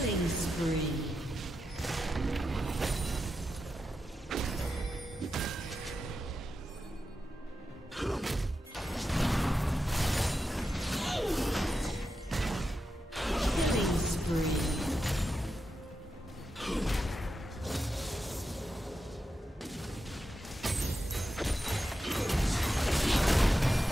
Killing spree.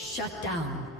Shut down.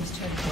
team's turn.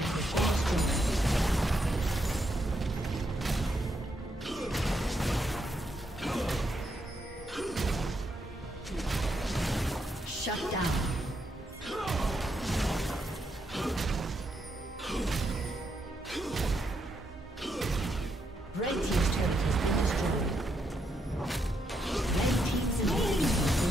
has been destroyed.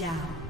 下。